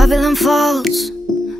Babylon falls.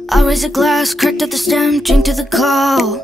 I raise a glass, cracked at the stem, drink to the call.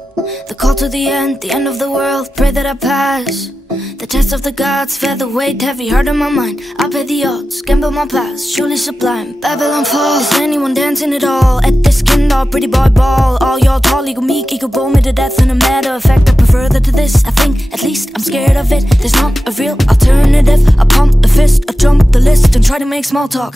The call to the end, the end of the world, pray that I pass. The test of the gods, featherweight, heavy heart on my mind. I pay the odds, gamble my past, surely sublime. Babylon falls. Anyone dancing at all? At this ken-doll, pretty boy ball. All y'all tall, eagle meek, eagle bow me to death. In a matter of fact, I prefer that to this. I think, at least, I'm scared of it. There's not a real alternative. I pump a fist, I jump the list, and try to make small talk.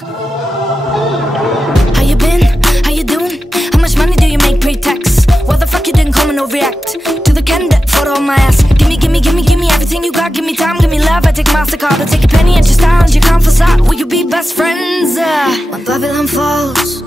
How you been? How you doing? How much money do you make pre-tax? Why the fuck you didn't come and overreact To the candidate photo on my ass Gimme, gimme, gimme, gimme everything you got Give me time, give me love I take MasterCard I take a penny and your style and your can't facade Will you be best friends? Uh, when Babylon falls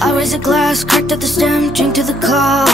I raise a glass, cracked at the stem Drink to the call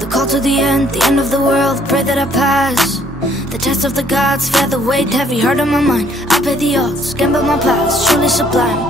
The call to the end, the end of the world Pray that I pass the test of the gods, featherweight, heavy heart on my mind. I pay the odds, gamble my past, truly sublime.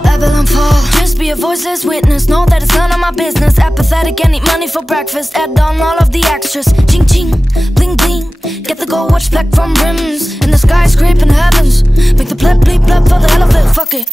Be a voiceless witness, know that it's none of my business. Apathetic, and eat money for breakfast. Add on all of the extras. Ching ching, bling bling. Get the gold watch black from rims. In the skyscraping heavens. Make the blip bleep blip for the hell of it. Fuck it.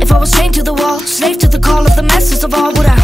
If I was chained to the wall, slave to the call of the masses of all, would I?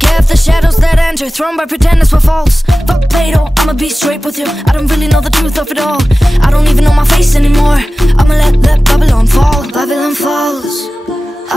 Give the shadows that enter, thrown by pretenders were false. Fuck Plato, I'ma be straight with you. I don't really know the truth of it all. I don't even know my face anymore.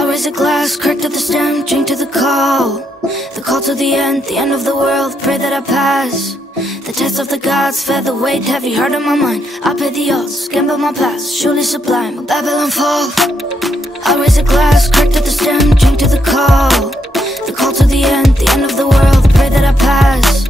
I raise a glass, cracked at the stem, drink to the call. The call to the end, the end of the world, pray that I pass. The test of the gods, featherweight, heavy heart on my mind. I pay the odds, gamble my past, surely sublime. Babylon fall. I raise a glass, cracked at the stem, drink to the call. The call to the end, the end of the world, pray that I pass.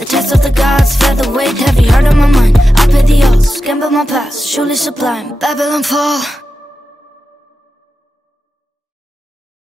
The test of the gods, featherweight, heavy heart on my mind. I pay the odds, gamble my past, surely sublime. Babylon fall.